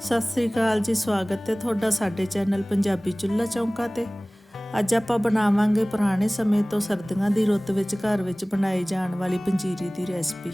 ਸਤਿ ਸ੍ਰੀ ਅਕਾਲ ਜੀ, ਸਵਾਗਤ ਹੈ ਤੁਹਾਡਾ ਸਾਡੇ ਚੈਨਲ ਪੰਜਾਬੀ ਚੁੱਲ੍ਹਾ ਚੌਂਕਾ ਤੇ। ਅੱਜ ਆਪਾਂ ਬਣਾਵਾਂਗੇ ਪੁਰਾਣੇ ਸਮੇਂ ਤੋਂ ਸਰਦੀਆਂ ਦੀ ਰੁੱਤ ਵਿੱਚ ਘਰ ਵਿੱਚ ਬਣਾਈ ਜਾਣ ਵਾਲੀ ਪੰਜੀਰੀ ਦੀ ਰੈਸਪੀ।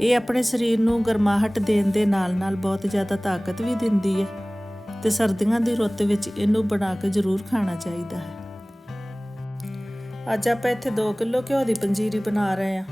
ਇਹ ਆਪਣੇ ਸਰੀਰ ਨੂੰ ਗਰਮਾਹਟ ਦੇਣ ਦੇ ਨਾਲ-ਨਾਲ ਬਹੁਤ ਜ਼ਿਆਦਾ ਤਾਕਤ ਵੀ ਦਿੰਦੀ ਹੈ ਤੇ ਸਰਦੀਆਂ ਦੀ ਰੁੱਤ ਵਿੱਚ ਇਹਨੂੰ ਬਣਾ ਕੇ ਜ਼ਰੂਰ ਖਾਣਾ ਚਾਹੀਦਾ ਹੈ। ਅੱਜ ਆਪਾਂ ਇੱਥੇ 2 ਕਿਲੋ ਘਿਓ ਦੀ ਪੰਜੀਰੀ ਬਣਾ ਰਹੇ ਹਾਂ।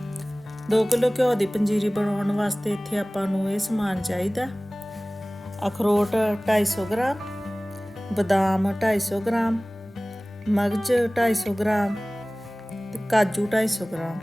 2 ਕਿਲੋ ਘਿਓ ਦੀ ਪੰਜੀਰੀ ਬਣਾਉਣ ਵਾਸਤੇ ਇੱਥੇ ਆਪਾਂ ਨੂੰ ਇਹ ਸਮਾਨ ਚਾਹੀਦਾ। ਅਖਰੋਟ 250 ਗ੍ਰਾਮ, ਬਦਾਮ 250 ਗ੍ਰਾਮ, ਮਗਜ 250 ਗ੍ਰਾਮ ਤੇ ਕਾਜੂ 250 ਗ੍ਰਾਮ।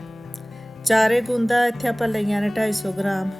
ਚਾਰੇ ਗੁੰਦਾ ਇੱਥੇ ਆਪਾਂ ਲਈਆਂ ਨੇ 250 ਗ੍ਰਾਮ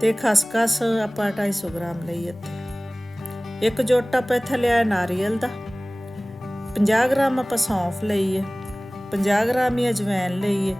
ਤੇ ਖਸਖਸ ਆਪਾਂ 250 ਗ੍ਰਾਮ ਲਈ ਇੱਥੇ। ਇੱਕ ਜੋਟਾ ਆਪਾਂ ਇੱਥੇ ਲਿਆ ਨਾਰੀਅਲ ਦਾ। 50 ਗ੍ਰਾਮ ਆਪਾਂ ਸੌਂਫ ਲਈ ਹੈ 50 ਗ੍ਰਾਮ ਹੀ ਅਜਵਾਇਣ ਲਈ ਹੈ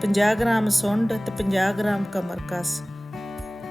50 ਗ੍ਰਾਮ ਸੁੰਡ ਤੇ 50 ਗ੍ਰਾਮ ਕਮਰਕਸ।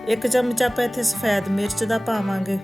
ਇੱਕ ਚਮਚ ਆਪਾਂ ਇੱਥੇ ਸਫੈਦ ਮਿਰਚ ਦਾ ਪਾਵਾਂਗੇ।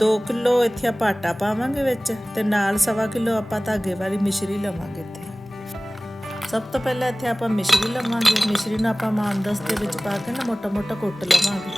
2 ਕਿਲੋ ਇੱਥੇ ਆਪਾਂ ਆਟਾ ਪਾਵਾਂਗੇ ਵਿੱਚ ਤੇ ਨਾਲ ਸਵਾ ਕਿਲੋ ਆਪਾਂ ਧਾਗੇ ਵਾਲੀ ਮਿਸ਼ਰੀ ਲਵਾਂਗੇ ਇੱਥੇ। ਸਭ ਤੋਂ ਪਹਿਲਾਂ ਇੱਥੇ ਆਪਾਂ ਮਿਸ਼ਰੀ ਲਵਾਂਗੇ। ਮਿਸ਼ਰੀ ਨੂੰ ਆਪਾਂ ਮਾਨਦਸ ਦੇ ਵਿੱਚ ਪਾ ਕੇ ਨਾ ਮੋਟਾ ਮੋਟਾ ਕੁੱਟ ਲਵਾਂਗੇ।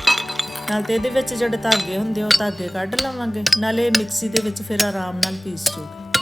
ਨਾਲ ਤੇ ਇਹਦੇ ਵਿੱਚ ਜਿਹੜੇ ਧਾਗੇ ਹੁੰਦੇ ਉਹ ਧਾਗੇ ਕੱਢ ਲਵਾਂਗੇ। ਨਾਲੇ ਮਿਕਸੀ ਦੇ ਵਿੱਚ ਫਿਰ ਆਰਾਮ ਨਾਲ ਪੀਸ ਜੂਗੇ।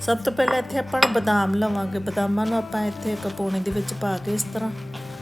ਸਭ ਤੋਂ ਪਹਿਲਾਂ ਇੱਥੇ ਆਪਾਂ ਬਦਾਮ ਲਵਾਂਗੇ। ਬਦਾਮਾਂ ਨੂੰ ਆਪਾਂ ਇੱਥੇ ਇੱਕ ਪੌਣੇ ਦੇ ਵਿੱਚ ਪਾ ਕੇ ਇਸ ਤਰ੍ਹਾਂ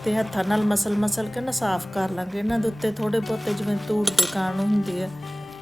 ਤੇ ਹੱਥਾਂ ਨਾਲ ਮਸਲ ਮਸਲ ਕੇ ਨਾ ਸਾਫ਼ ਕਰ ਲਾਂਗੇ। ਇਹਨਾਂ ਦੇ ਉੱਤੇ ਥੋੜੇ ਬਹੁਤੇ ਜਿਵੇਂ ਧੂੜ ਦੇ ਕਾਣ ਹੁੰਦੇ ਆ,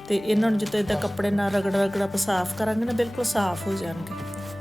ਤੇ ਇਹਨਾਂ ਨੂੰ ਜਦੋਂ ਇਦਾਂ ਕੱਪੜੇ ਨਾਲ ਰਗੜ ਰਗੜ ਆਪਾਂ ਸਾਫ਼ ਕਰਾਂਗੇ ਨਾ, ਬਿਲਕੁਲ ਸਾਫ਼ ਹੋ ਜਾਣਗੇ।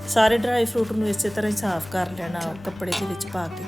ਸਾਰੇ ਡਰਾਈ ਫਰੂਟ ਨੂੰ ਇਸੇ ਤਰ੍ਹਾਂ ਹੀ ਸਾਫ਼ ਕਰ ਲੈਣਾ ਕੱਪੜੇ ਦੇ ਵਿੱਚ ਪਾ ਕੇ।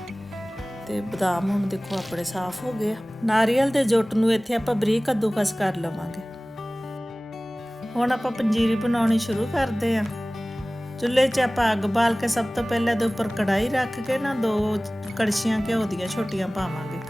ਤੇ ਬਦਾਮ ਹੁਣ ਦੇਖੋ ਆਪਣੇ ਸਾਫ਼ ਹੋ ਗਏ ਆ। ਨਾਰੀਅਲ ਦੇ ਜੁੱਟ ਨੂੰ ਇੱਥੇ ਆਪਾਂ ਬਰੀਕ ਕੱਦੂਕਸ ਕਰ ਲਵਾਂਗੇ। ਹੁਣ ਆਪਾਂ ਪੰਜੀਰੀ ਬਣਾਉਣੀ ਸ਼ੁਰੂ ਕਰਦੇ ਆਂ। ਚੁੱਲ੍ਹੇ 'ਚ ਆਪਾਂ ਅੱਗ ਬਾਲ ਕੇ ਸਭ ਤੋਂ ਪਹਿਲਾਂ ਦੇ ਉੱਪਰ ਕੜਾਈ ਰੱਖ ਕੇ ਨਾ ਦੋ ਕੜਛੀਆਂ ਘਿਓ ਦੀਆਂ ਛੋਟੀਆਂ ਪਾਵਾਂਗੇ।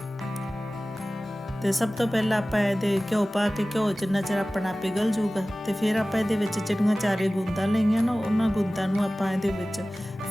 ਤੇ ਸਭ ਤੋਂ ਪਹਿਲਾਂ ਆਪਾਂ ਇਹਦੇ ਘਿਓ ਪਾ ਕੇ ਘਿਓ ਜਿੰਨਾ ਚਿਰ ਆਪਣਾ ਪਿਘਲ ਜੂਗਾ ਤੇ ਫਿਰ ਆਪਾਂ ਇਹਦੇ ਵਿੱਚ ਜਿਹੜੀਆਂ ਚਾਰੇ ਗੁੰਦਾਂ ਲਈਆਂ ਨਾ, ਉਹਨਾਂ ਗੁੰਦਾਂ ਨੂੰ ਆਪਾਂ ਇਹਦੇ ਵਿੱਚ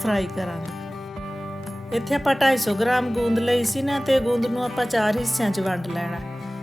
ਫਰਾਈ ਕਰਾਂਗੇ। ਇੱਥੇ ਆਪਾਂ 250 ਗ੍ਰਾਮ ਗੂੰਦ ਲਈ ਸੀ ਨਾ ਤੇ ਗੂੰਦ ਨੂੰ ਆਪਾਂ ਚਾਰ ਹਿੱਸਿਆਂ 'ਚ ਵੰਡ ਲੈਣਾ।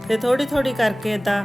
ਤੇ ਥੋੜੀ ਥੋੜੀ ਕਰਕੇ ਤਾਂ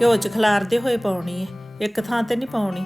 ਘਿਓ 'ਚ ਖਿਲਾਰਦੇ ਹੋਏ ਪਾਉਣੀ ਹੈ। ਇੱਕ ਥਾਂ ਤੇ ਨਹੀਂ ਪਾਉਣੀ।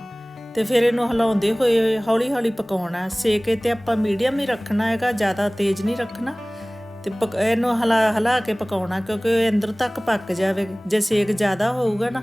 ਤੇ ਫਿਰ ਇਹਨੂੰ ਹਿਲਾਉਂਦੇ ਹੋਏ ਹੌਲੀ ਹੌਲੀ ਪਕਾਉਣਾ। ਸੇਕੇ ਤੇ ਆਪਾਂ ਮੀਡੀਅਮ ਹੀ ਰੱਖਣਾ ਹੈਗਾ, ਜ਼ਿਆਦਾ ਤੇਜ਼ ਨਹੀਂ ਰੱਖਣਾ। ਤੇ ਪਕ- ਇਹਨੂੰ ਹਲਾ ਹਲਾ ਕੇ ਪਕਾਉਣਾ ਕਿਉਂਕਿ ਇਹ ਅੰਦਰ ਤੱਕ ਪੱਕ ਜਾਵੇ। ਜੇ ਸੇਕ ਜ਼ਿਆਦਾ ਹੋਊਗਾ ਨਾ,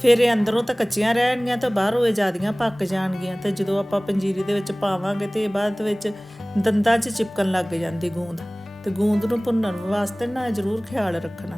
ਫਿਰ ਇਹ ਅੰਦਰੋਂ ਤਾਂ ਕੱਚੀਆਂ ਰਹਿਣਗੀਆਂ ਤੇ ਬਾਹਰੋਂ ਇਹ ਜ਼ਿਆਦੀਆਂ ਪੱਕ ਜਾਣਗੀਆਂ ਤੇ ਜਦੋਂ ਆਪਾਂ ਪੰਜੀਰੀ ਦੇ ਵਿੱਚ ਪਾਵਾਂਗੇ ਤੇ ਬਾਅਦ ਵਿੱਚ ਦੰਦਾਂ 'ਚ ਚਿਪਕਣ ਲੱਗ ਜਾਂਦੀ ਗੂੰਦ। ਤੇ ਗੂੰਦ ਨੂੰ ਭੁੰਨਣ ਵਾਸਤੇ ਨਾ ਜ਼ਰੂਰ ਖਿਆਲ ਰੱਖਣਾ।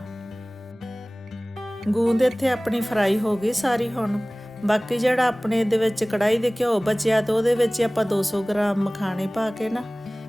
ਗੂੰਦ ਇੱਥੇ ਆਪਣੀ ਫਰਾਈ ਹੋ ਗਈ ਸਾਰੀ ਹੁਣ। ਬਾਕੀ ਜਿਹੜਾ ਆਪਣੇ ਦੇ ਵਿੱਚ ਕੜਾਈ ਦੇ ਘਿਓ ਬਚਿਆ ਤੇ ਉਹਦੇ ਵਿੱਚ ਆਪਾਂ 200 ਗ੍ਰਾਮ ਮਖਾਣੇ ਪਾ ਕੇ ਨਾ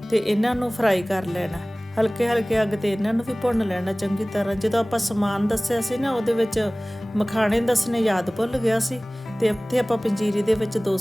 ਤੇ ਇਹਨਾਂ ਨੂੰ ਫਰਾਈ ਕਰ ਲੈਣਾ। ਹਲਕੇ ਹਲਕੇ ਅੱਗ ਤੇ ਇਹਨਾਂ ਨੂੰ ਵੀ ਭੁੰਨ ਲੈਣਾ ਚੰਗੀ ਤਰ੍ਹਾਂ। ਜਦੋਂ ਆਪਾਂ ਸਮਾਨ ਦੱਸਿਆ ਸੀ ਨਾ, ਉਹਦੇ ਵਿੱਚ ਮਖਾਣੇ ਦੱਸਣੇ ਯਾਦ ਭੁੱਲ ਗਿਆ ਸੀ ਤੇ ਇੱਥੇ ਆਪਾਂ ਪੰਜੀਰੀ ਦੇ ਵਿੱਚ ਦੋ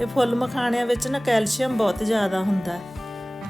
ਇਹ ਫੁੱਲ ਮਖਾਣਿਆਂ ਵਿੱਚ ਨਾ ਕੈਲਸ਼ੀਅਮ ਬਹੁਤ ਜ਼ਿਆਦਾ ਹੁੰਦਾ ਹੈ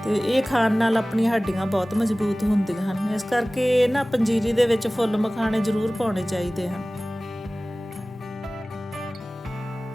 ਤੇ ਇਹ ਖਾਣ ਨਾਲ ਆਪਣੀਆਂ ਹੱਡੀਆਂ ਬਹੁਤ ਮਜ਼ਬੂਤ ਹੁੰਦੀਆਂ ਹਨ। ਇਸ ਕਰਕੇ ਇਹ ਨਾ ਪੰਜੀਰੀ ਦੇ ਵਿੱਚ ਫੁੱਲ ਮਖਾਣੇ ਜ਼ਰੂਰ ਪਾਉਣੇ ਚਾਹੀਦੇ ਹਨ।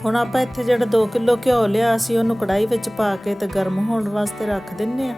ਹੁਣ ਆਪਾਂ ਇੱਥੇ ਜਿਹੜਾ 2 ਕਿਲੋ ਘਿਓ ਲਿਆ ਸੀ ਉਹਨੂੰ ਕੜਾਈ ਵਿੱਚ ਪਾ ਕੇ ਤੇ ਗਰਮ ਹੋਣ ਵਾਸਤੇ ਰੱਖ ਦਿੰਨੇ ਆ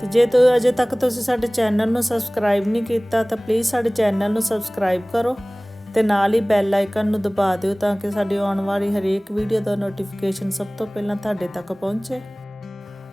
ਤੇ ਜੇ ਤੋ ਅਜੇ ਤੱਕ ਤੁਸੀਂ ਸਾਡੇ ਚੈਨਲ ਨੂੰ ਸਬਸਕ੍ਰਾਈਬ ਨਹੀਂ ਕੀਤਾ, ਤਾਂ ਪਲੀਜ਼ ਸਾਡੇ ਚੈਨਲ ਨੂੰ ਸਬਸਕ੍ਰਾਈਬ ਕਰੋ ਤੇ ਨਾਲ ਹੀ ਬੈਲ ਆਈਕਨ ਨੂੰ ਦਬਾ ਦਿਓ ਤਾਂ ਕਿ ਸਾਡੀ ਆਉਣ ਵਾਲੀ ਹਰੇਕ ਵੀਡੀਓ ਦਾ ਨੋਟੀਫਿਕੇਸ਼ਨ ਸਭ ਤੋਂ ਪਹਿਲਾਂ ਤੁਹਾਡੇ ਤੱਕ ਪਹੁੰਚੇ।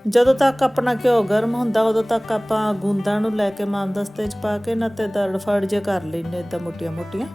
ਜਦੋਂ ਤੱਕ ਆਪਣਾ ਘਿਓ ਗਰਮ ਹੁੰਦਾ, ਉਦੋਂ ਤੱਕ ਆਪਾਂ ਗੁੰਦਾਂ ਨੂੰ ਲੈ ਕੇ ਮਾਮਦਸਤੇ 'ਚ ਪਾ ਕੇ ਨਾ ਤੇ ਦੜਫੜ ਜੇ ਕਰ ਲੈਨੇ ਇਦਾਂ ਮੋਟੀਆਂ-ਮੋਟੀਆਂ।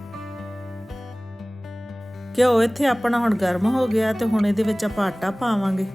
ਘਿਓ ਇੱਥੇ ਆਪਣਾ ਹੁਣ ਗਰਮ ਹੋ ਗਿਆ ਤੇ ਹੁਣ ਇਹਦੇ ਵਿੱਚ ਆਪਾਂ ਆਟਾ ਪਾਵਾਂਗੇ।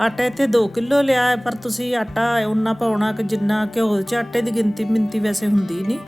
ਆਟਾ ਇੱਥੇ 2 ਕਿਲੋ ਲਿਆ ਹੈ, ਪਰ ਤੁਸੀਂ ਆਟਾ ਉਨਾ ਪਾਉਣਾ ਕਿ ਜਿੰਨਾ ਘਿਓ 'ਚ ਆਟੇ ਦੀ ਗਿਣਤੀ ਮਿੰਤੀ ਵੈਸੇ ਹੁੰਦੀ ਨਹੀਂ।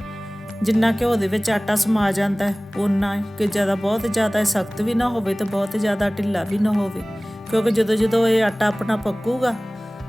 ਜਿੰਨਾ ਘਿਓ ਦੇ ਵਿੱਚ ਆਟਾ ਸਮਾ ਜਾਂਦਾ ਹੈ ਉਨਾ ਕਿ ਜ਼ਿਆਦਾ ਬਹੁਤ ਜ਼ਿਆਦਾ ਸਖਤ ਵੀ ਨਾ ਹੋਵੇ ਤੇ ਬਹੁਤ ਜ਼ਿਆਦਾ ਢਿੱਲਾ ਵੀ ਨਾ ਹੋਵੇ। ਕਿਉਂਕਿ ਜਦੋਂ ਜਦੋਂ ਇਹ ਆਟਾ ਆਪਣਾ ਪੱਕੂਗਾ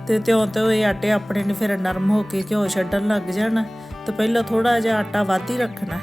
ਤੇ ਤਿਉਂ ਤਿਉਂ ਇਹ ਆਟੇ ਆਪਣੇ ਨੇ ਫਿਰ ਨਰਮ ਹੋ ਕੇ ਘਿਓ ਛੱਡਣ ਲੱਗ ਜਾਣਾ। ਤੇ ਪਹਿਲਾਂ ਥੋੜਾ ਜਿਹਾ ਆਟਾ ਵੱਧ ਹੀ ਰੱਖਣਾ।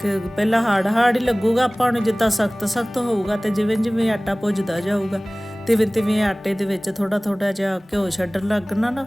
ਕਿ ਪਹਿਲਾਂ ਹਾਰਡ ਹਾਰਡ ਹੀ ਲੱਗੂਗਾ ਆਪਾਂ ਨੂੰ ਜਿੱਦਾਂ ਸਖਤ ਸਖਤ ਹੋਊਗਾ ਤੇ ਜਿਵੇਂ ਜਿਵੇਂ ਆਟਾ ਭੁੱਜਦਾ ਜਾਊਗਾ, ਤਿਵੇਂ ਤਿਵੇਂ ਆਟੇ ਦੇ ਵਿੱਚ ਥੋੜਾ ਥੋੜਾ ਜਿਹਾ ਘਿਓ ਛੱਡਣ ਲੱਗਣਾ ਨਾ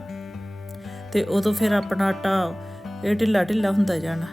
ਤੇ ਉਦੋਂ ਫਿਰ ਆਪਣਾ ਆਟਾ ਇਹ ਢਿੱਲਾ ਢਿੱਲਾ ਹੁੰਦਾ ਜਾਣਾ।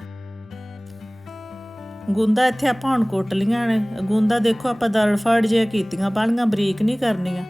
ਗੁੰਦਾ ਇੱਥੇ ਆਪਾਂ ਹੁਣ ਕੁੱਟ ਲੀਆਂ ਨੇ। ਗੁੰਦਾ ਦੇਖੋ ਆਪਾਂ ਦਰਫੜ ਜਿਹਾ ਕੀਤੀਆਂ, ਬਾਲੀਆਂ ਬਰੀਕ ਨਹੀਂ ਕਰਨੀਆਂ।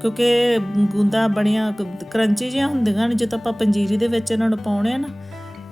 ਕਿਉਂਕਿ ਗੁੰਦਾ ਬੜੀਆਂ ਕਰੰਚੀ ਜਿਹੀਆਂ ਹੁੰਦੀਆਂ ਨੇ, ਜਦੋਂ ਆਪਾਂ ਪੰਜੀਰੀ ਦੇ ਵਿੱਚ ਇਹਨਾਂ ਨੂੰ ਪਾਉਣੇ ਆ ਨਾ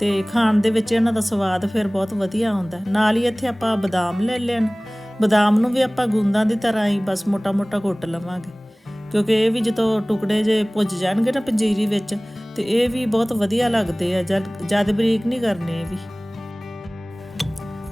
ਤੇ ਖਾਣ ਦੇ ਵਿੱਚ ਇਹਨਾਂ ਦਾ ਸਵਾਦ ਫਿਰ ਬਹੁਤ ਵਧੀਆ ਆਉਂਦਾ ਨਾਲ ਹੀ ਇੱਥੇ ਆਪਾਂ ਬਦਾਮ ਲੈ ਲੈਣ। ਬਦਾਮ ਨੂੰ ਵੀ ਆਪਾਂ ਗੁੰਦਾਂ ਦੀ ਤਰ੍ਹਾਂ ਹੀ ਬਸ ਮੋਟਾ-ਮੋਟਾ ਘੁੱਟ ਲਵਾਂਗੇ। ਕਿਉਂਕਿ ਇਹ ਵੀ ਜਦੋਂ ਟੁਕੜੇ ਜੇ ਪੁੱਜ ਜਾਣਗੇ ਨਾ ਪੰਜੀਰੀ ਵਿੱਚ, ਤੇ ਇਹ ਵੀ ਬਹੁਤ ਵਧੀਆ ਲੱਗਦੇ ਆ। ਜਦ ਜਦ ਬਰੀਕ ਨਹੀਂ ਕਰਨੇ ਇਹ ਵੀ।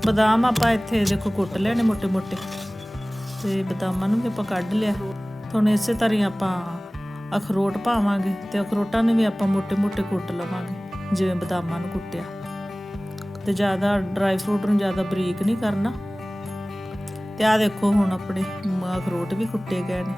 ਬਦਾਮ ਆਪਾਂ ਇੱਥੇ ਦੇਖੋ ਕੁੱਟ ਲੈਣੇ ਮੋਟੇ-ਮੋਟੇ। ਤੇ ਬਦਾਮਾਂ ਨੂੰ ਵੀ ਆਪਾਂ ਕੱਢ ਲਿਆ। ਹੁਣ ਇਸੇ ਤਰ੍ਹਾਂ ਹੀ ਆਪਾਂ ਅਖਰੋਟ ਪਾਵਾਂਗੇ ਤੇ ਅਖਰੋਟਾਂ ਨੂੰ ਵੀ ਆਪਾਂ ਮੋਟੇ-ਮੋਟੇ ਕੁੱਟ ਲਵਾਂਗੇ। ਜਿਵੇਂ ਬਦਾਮਾਂ ਨੂੰ ਕੁੱਟਿਆ। ਤੇ ਜ਼ਿਆਦਾ ਡਰਾਈ ਫਰੂਟ ਨੂੰ ਜ਼ਿਆਦਾ ਬਰੀਕ ਨਹੀਂ ਕਰਨਾ। ਤੇ ਆ ਦੇਖੋ ਹੁਣ ਆਪਣੇ ਅਖਰੋਟ ਵੀ ਕੁੱਟੇ ਗਏ ਨੇ।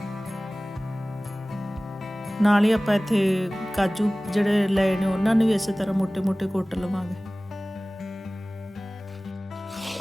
ਨਾਲ ਹੀ ਆਪਾਂ ਇੱਥੇ ਕਾਜੂ ਜਿਹੜੇ ਲਏ ਨੇ, ਉਹਨਾਂ ਨੂੰ ਵੀ ਇਸੇ ਤਰ੍ਹਾਂ ਮੋٹے-ਮੋٹے ਕੁੱਟ ਲਵਾਂਗੇ।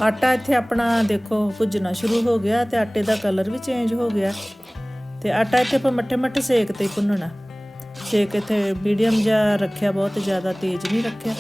ਆਟਾ ਇੱਥੇ ਆਪਣਾ ਦੇਖੋ ਭੁੱਜਣਾ ਸ਼ੁਰੂ ਹੋ ਗਿਆ ਤੇ ਆਟੇ ਦਾ ਕਲਰ ਵੀ ਚੇਂਜ ਹੋ ਗਿਆ। ਤੇ ਆਟਾ ਇੱਥੇ ਆਪਾਂ ਮੱਠੇ-ਮੱਠੇ ਸੇਕ ਤੇ ਭੁੰਨਣਾ। ਸੇਕ ਇੱਥੇ ਮੀਡੀਅਮ ਜਿਹਾ ਰੱਖਿਆ, ਬਹੁਤ ਜ਼ਿਆਦਾ ਤੇਜ਼ ਨਹੀਂ ਰੱਖਿਆ।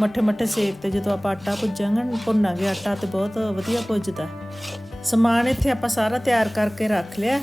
ਮੱਠੇ-ਮੱਠੇ ਸੇਕ ਤੇ ਜਦੋਂ ਆਪਾਂ ਆਟਾ ਭੁੱਜਾਂਗੇ ਭੁੰਨਾਂਗੇ ਆਟਾ ਤੇ ਬਹੁਤ ਵਧੀਆ ਭੁੱਜਦਾ ਸਮਾਨ ਇੱਥੇ ਆਪਾਂ ਸਾਰਾ ਤਿਆਰ ਕਰਕੇ ਰੱਖ ਲਿਆ।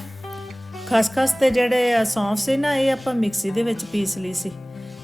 ਖਸਖਸ ਤੇ ਜਿਹੜੇ ਸੌਂਫ ਸੀ ਨਾ, ਇਹ ਆਪਾਂ ਮਿਕਸੀ ਦੇ ਵਿੱਚ ਪੀਸ ਲਈ ਸੀ।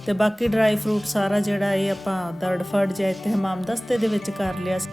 ਤੇ ਬਾਕੀ ਡਰਾਈ ਫਰੂਟ ਸਾਰਾ ਜਿਹੜਾ ਇਹ ਆਪਾਂ ਦਰੜ ਫੜ ਜਿਹਾ ਇੱਥੇ ਹਮਾਮ ਦਸਤੇ ਦੇ ਵਿੱਚ ਕਰ ਲਿਆ ਸੀ।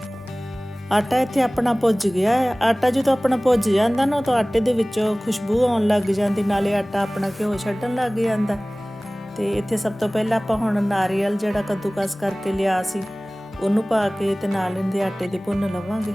ਆਟਾ ਇੱਥੇ ਆਪਣਾ ਭੁੱਜ ਗਿਆ ਹੈ। ਆਟਾ ਜਦੋਂ ਆਪਣਾ ਭੁੱਜ ਜਾਂਦਾ ਨਾ, ਤਾਂ ਆਟੇ ਦੇ ਵਿੱਚੋਂ ਖੁਸ਼ਬੂ ਆਉਣ ਲੱਗ ਜਾਂਦੀ, ਨਾਲੇ ਆਟਾ ਆਪਣਾ ਘਿਓ ਛੱਡਣ ਲੱਗ ਜਾਂਦਾ। ਤੇ ਇੱਥੇ ਸਭ ਤੋਂ ਪਹਿਲਾਂ ਆਪਾਂ ਹੁਣ ਨਾਰੀਅਲ ਜਿਹੜਾ ਕੱਦੂਕਸ ਕਰਕੇ ਲਿਆ ਸੀ, ਉਹਨੂੰ ਪਾ ਕੇ ਤੇ ਨਾਲ ਇਹਦੇ ਆਟੇ ਦੇ ਭੁੰਨ ਲਵਾਂਗੇ।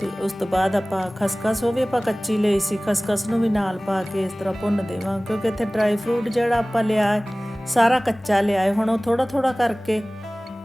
ਤੇ ਉਸ ਤੋਂ ਬਾਅਦ ਆਪਾਂ ਖਸਖਸ, ਉਹ ਵੀ ਆਪਾਂ ਕੱਚੀ ਲਈ ਸੀ, ਖਸਖਸ ਨੂੰ ਵੀ ਨਾਲ ਪਾ ਕੇ ਇਸ ਤਰ੍ਹਾਂ ਭੁੰਨ ਦੇਵਾਂਗੇ, ਕਿਉਂਕਿ ਇੱਥੇ ਡਰਾਈ ਫਰੂਟ ਜਿਹੜਾ ਆਪਾਂ ਲਿਆ ਹੈ, ਸਾਰਾ ਕੱਚਾ ਲਿਆ ਹੈ, ਹੁਣ ਉਹ ਥੋੜਾ ਥੋੜਾ ਕਰਕੇ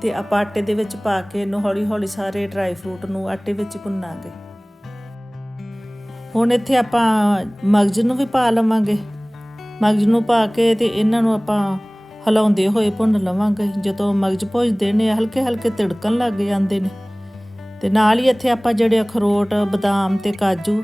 ਤੇ ਆਪਾਂ ਆਟੇ ਦੇ ਵਿੱਚ ਪਾ ਕੇ ਇਹਨੂੰ ਹੌਲੀ ਹੌਲੀ ਸਾਰੇ ਡਰਾਈ ਫਰੂਟ ਨੂੰ ਆਟੇ ਵਿੱਚ ਭੁੰਨਾਂਗੇ। ਹੁਣ ਇੱਥੇ ਆਪਾਂ ਮਗਜ ਨੂੰ ਵੀ ਪਾ ਲਵਾਂਗੇ। ਮਗਜ ਨੂੰ ਪਾ ਕੇ ਤੇ ਇਹਨਾਂ ਨੂੰ ਆਪਾਂ ਹਿਲਾਉਂਦੇ ਹੋਏ ਭੁੰਨ ਲਵਾਂਗੇ। ਜਦੋਂ ਮਗਜ ਭੁੱਜਦੇ ਨੇ, ਹਲਕੇ ਹਲਕੇ ਤਿੜਕਣ ਲੱਗ ਜਾਂਦੇ ਨੇ। ਤੇ ਨਾਲ ਹੀ ਇੱਥੇ ਆਪਾਂ ਜਿਹੜੇ ਅਖਰੋਟ, ਬਦਾਮ ਤੇ ਕਾਜੂ,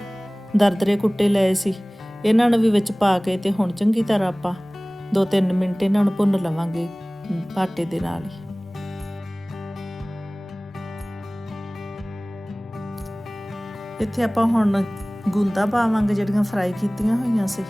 ਦਰਦਰੇ ਕੁੱਟੇ ਲਏ ਸੀ, ਇਹਨਾਂ ਨੂੰ ਵੀ ਵਿੱਚ ਪਾ ਕੇ ਤੇ ਹੁਣ ਚੰਗੀ ਤਰ੍ਹਾਂ ਆਪਾਂ 2-3 ਮਿੰਟ ਇਹਨਾਂ ਨੂੰ ਭੁੰਨ ਲਵਾਂਗੇ ਆਟੇ ਦੇ ਨਾਲ ਹੀ। ਇੱਥੇ ਆਪਾਂ ਹੁਣ ਗੁੰਦਾ ਪਾਵਾਂਗੇ ਜਿਹੜੀਆਂ ਫਰਾਈ ਕੀਤੀਆਂ ਹੋਈਆਂ ਸੀ।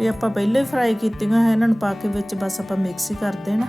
ਇਹ ਆਪਾਂ ਪਹਿਲੇ ਹੀ ਫਰਾਈ ਕੀਤੀਆਂ ਹੋਈਆਂ ਇਹਨਾਂ ਨੂੰ ਪਾ ਕੇ ਵਿੱਚ ਬਸ ਆਪਾਂ ਮਿਕਸ ਹੀ ਕਰ ਦੇਣਾ।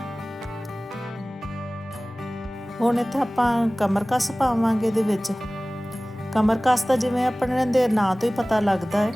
ਹੁਣ ਇੱਥੇ ਆਪਾਂ ਕਮਰਕਸ ਪਾਵਾਂਗੇ ਇਹਦੇ ਵਿੱਚ। ਕਮਰਕਸ ਤਾਂ ਜਿਵੇਂ ਆਪਣੇ ਦੇ ਨਾਂ ਤੋਂ ਹੀ ਪਤਾ ਲੱਗਦਾ ਹੈ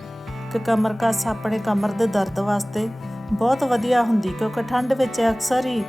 ਕਿ ਕਮਰਕਸ ਆਪਣੇ ਕਮਰ ਦੇ ਦਰਦ ਵਾਸਤੇ ਬਹੁਤ ਵਧੀਆ ਹੁੰਦੀ, ਕਿਉਂਕਿ ਠੰਡ ਵਿੱਚ ਅਕਸਰ ਹੀ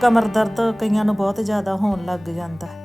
ਕਮਰ ਦਰਦ ਕਈਆਂ ਨੂੰ ਬਹੁਤ ਜ਼ਿਆਦਾ ਹੋਣ ਲੱਗ ਜਾਂਦਾ ਹੈ।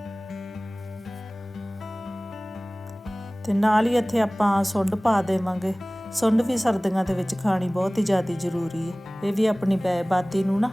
ਤੇ ਨਾਲ ਹੀ ਇੱਥੇ ਆਪਾਂ ਸੁੰਡ ਪਾ ਦੇਵਾਂਗੇ। ਸੁੰਡ ਵੀ ਸਰਦੀਆਂ ਦੇ ਵਿੱਚ ਖਾਣੀ ਬਹੁਤ ਹੀ ਜ਼ਿਆਦਾ ਜ਼ਰੂਰੀ ਹੈ। ਇਹ ਵੀ ਆਪਣੀ ਬੈ, ਬਾਦੀ ਨੂੰ ਨਾ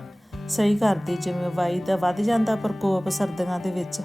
ਸਹੀ ਕਰਦੀ, ਜਿਵੇਂ ਵਾਈ ਦਾ ਵੱਧ ਜਾਂਦਾ ਪ੍ਰਕੋਪ ਸਰਦੀਆਂ ਦੇ ਵਿੱਚ।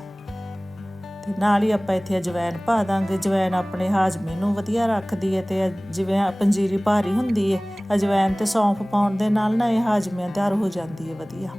ਤੇ ਨਾਲ ਹੀ ਆਪਾਂ ਇੱਥੇ ਅਜਵਾਇਣ ਪਾ ਦਾਂਗੇ। ਅਜਵਾਇਣ ਆਪਣੇ ਹਾਜ਼ਮੇ ਨੂੰ ਵਧੀਆ ਰੱਖਦੀ ਹੈ ਤੇ ਜਿਵੇਂ ਪੰਜੀਰੀ ਭਾਰੀ ਹੁੰਦੀ ਹੈ ਅਜਵਾਇਣ ਤੇ ਸੌਂਫ ਪਾਉਣ ਦੇ ਨਾਲ ਨਾ ਇਹ ਹਾਜ਼ਮੇ ਤਿਆਰ ਹੋ ਜਾਂਦੀ ਹੈ ਵਧੀਆ।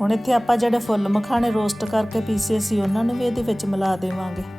ਹੁਣ ਇੱਥੇ ਆਪਾਂ ਜਿਹੜੇ ਫੁੱਲ ਮਖਾਣੇ ਰੋਸਟ ਕਰਕੇ ਪੀਸੇ ਸੀ, ਉਹਨਾਂ ਨੂੰ ਵੀ ਇਹਦੇ ਵਿੱਚ ਮਿਲਾ ਦੇਵਾਂਗੇ।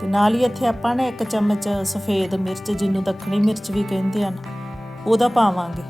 ਤੇ ਨਾਲ ਹੀ ਇੱਥੇ ਆਪਾਂ ਨੇ ਇੱਕ ਚਮਚ ਸਫੇਦ ਮਿਰਚ, ਜਿਹਨੂੰ ਦੱਖਣੀ ਮਿਰਚ ਵੀ ਕਹਿੰਦੇ ਹਨ, ਉਹਦਾ ਪਾਵਾਂਗੇ।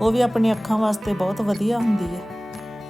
ਉਹ ਵੀ ਆਪਣੀ ਅੱਖਾਂ ਵਾਸਤੇ ਬਹੁਤ ਵਧੀਆ ਹੁੰਦੀ ਹੈ।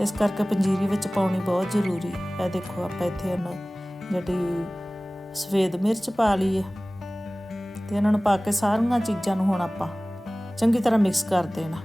ਇਸ ਕਰਕੇ ਪੰਜੀਰੀ ਵਿੱਚ ਪਾਉਣੀ ਬਹੁਤ ਜ਼ਰੂਰੀ ਹੈ। ਇਹ ਦੇਖੋ, ਆਪਾਂ ਇੱਥੇ ਉਹਨੂੰ ਜਿਹੜੀ ਸਫੇਦ ਮਿਰਚ ਪਾ ਲਈ ਹੈ ਤੇ ਇਹਨਾਂ ਨੂੰ ਪਾ ਕੇ ਸਾਰੀਆਂ ਚੀਜ਼ਾਂ ਨੂੰ ਹੁਣ ਆਪਾਂ ਚੰਗੀ ਤਰ੍ਹਾਂ ਮਿਕਸ ਕਰ ਦੇਣਾ।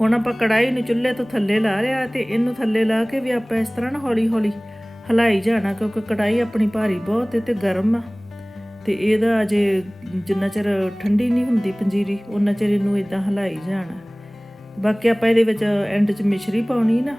ਹੁਣ ਆਪਾਂ ਕੜਾਈ ਨੂੰ ਚੁੱਲ੍ਹੇ ਤੋਂ ਥੱਲੇ ਲਾ ਲਿਆ ਤੇ ਇਹਨੂੰ ਥੱਲੇ ਲਾ ਕੇ ਵੀ ਆਪਾਂ ਇਸ ਤਰ੍ਹਾਂ ਨਾ ਹੌਲੀ ਹੌਲੀ ਹਲਾਈ ਜਾਣਾ, ਕਿਉਂਕਿ ਕੜਾਈ ਆਪਣੀ ਭਾਰੀ ਬਹੁਤ ਤੇ ਗਰਮ ਆ। ਤੇ ਇਹਦਾ ਅਜੇ ਜਿੰਨਾ ਚਿਰ ਠੰਡੀ ਨਹੀਂ ਹੁੰਦੀ ਪੰਜੀਰੀ ਉਹਨਾਂ ਚਿਰ ਇਹਨੂੰ ਇਦਾਂ ਹਲਾਈ ਜਾਣਾ। ਬਾਕੀ ਆਪਾਂ ਇਹਦੇ ਵਿੱਚ ਐਂਡ 'ਚ ਮਿਸ਼ਰੀ ਪਾਉਣੀ ਨਾ,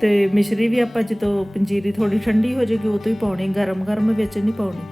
ਤੇ ਮਿਸ਼ਰੀ ਵੀ ਆਪਾਂ ਜਦੋਂ ਪੰਜੀਰੀ ਥੋੜੀ ਠੰਡੀ ਹੋ ਜਾਵੇਗੀ ਉਹ ਤੋਂ ਹੀ ਪਾਉਣੀ ਗਰਮ ਗਰਮ ਵਿੱਚ ਨਹੀਂ ਪਾਉਣੀ।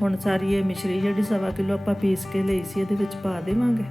ਹੁਣ ਸਾਰੀ ਇਹ ਮਿਸ਼ਰੀ ਜਿਹੜੀ ਸਵਾ ਕਿਲੋ ਆਪਾਂ ਪੀਸ ਕੇ ਲਈ ਸੀ, ਇਹਦੇ ਵਿੱਚ ਪਾ ਦੇਵਾਂਗੇ।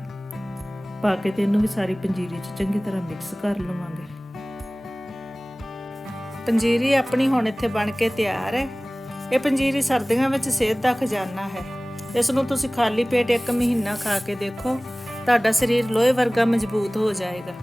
ਪਾ ਕੇ ਤੇ ਇਹਨੂੰ ਵੀ ਸਾਰੀ ਪੰਜੀਰੀ 'ਚ ਚੰਗੀ ਤਰ੍ਹਾਂ ਮਿਕਸ ਕਰ ਲਵਾਂਗੇ। ਪੰਜੀਰੀ ਆਪਣੀ ਹੁਣ ਇੱਥੇ ਬਣ ਕੇ ਤਿਆਰ ਹੈ। ਇਹ ਪੰਜੀਰੀ ਸਰਦੀਆਂ ਵਿੱਚ ਸਿਹਤ ਦਾ ਖਜ਼ਾਨਾ ਹੈ। ਇਸ ਨੂੰ ਤੁਸੀਂ ਖਾਲੀ ਪੇਟ ਇੱਕ ਮਹੀਨਾ ਖਾ ਕੇ ਦੇਖੋ, ਤੁਹਾਡਾ ਸਰੀਰ ਲੋਹੇ ਵਰਗਾ ਮਜ਼ਬੂਤ ਹੋ ਜਾਏਗਾ।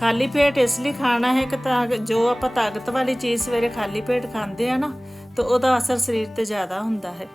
ਖਾਲੀ ਪੇਟ ਇਸ ਲਈ ਖਾਣਾ ਹੈ ਕਿ ਤਾਂ ਕਿ ਜੋ ਆਪਾਂ ਤਾਕਤ ਵਾਲੀ ਚੀਜ਼ ਸਵੇਰੇ ਖਾਲੀ ਪੇਟ ਖਾਂਦੇ ਆ ਨਾ, ਤਾਂ ਉਹਦਾ ਅਸਰ ਸਰੀਰ ਤੇ ਜ਼ਿਆਦਾ ਹੁੰਦਾ ਹੈ।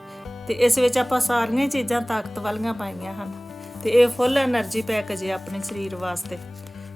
ਤੇ ਇਸ ਵਿੱਚ ਆਪਾਂ ਸਾਰੀਆਂ ਚੀਜ਼ਾਂ ਤਾਕਤ ਵਾਲੀਆਂ ਪਾਈਆਂ ਹਨ। ਤੇ ਇਹ ਫੁੱਲ એનર્ਜੀ ਪੈਕ ਜੇ ਆਪਣੇ ਸਰੀਰ ਵਾਸਤੇ।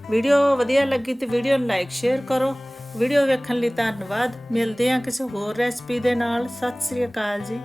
ਵੀਡੀਓ ਵਧੀਆ ਲੱਗੀ ਤੇ ਵੀਡੀਓ ਨੂੰ ਲਾਈਕ ਸ਼ੇਅਰ ਕਰੋ। ਵੀਡੀਓ ਵੇਖਣ ਲਈ ਧੰਨਵਾਦ। ਮਿਲਦੇ ਹਾਂ ਕਿਸੇ ਹੋਰ ਰੈਸਪੀ ਦੇ ਨਾਲ। ਸਤਿ ਸ੍ਰੀ ਅਕਾਲ ਜੀ।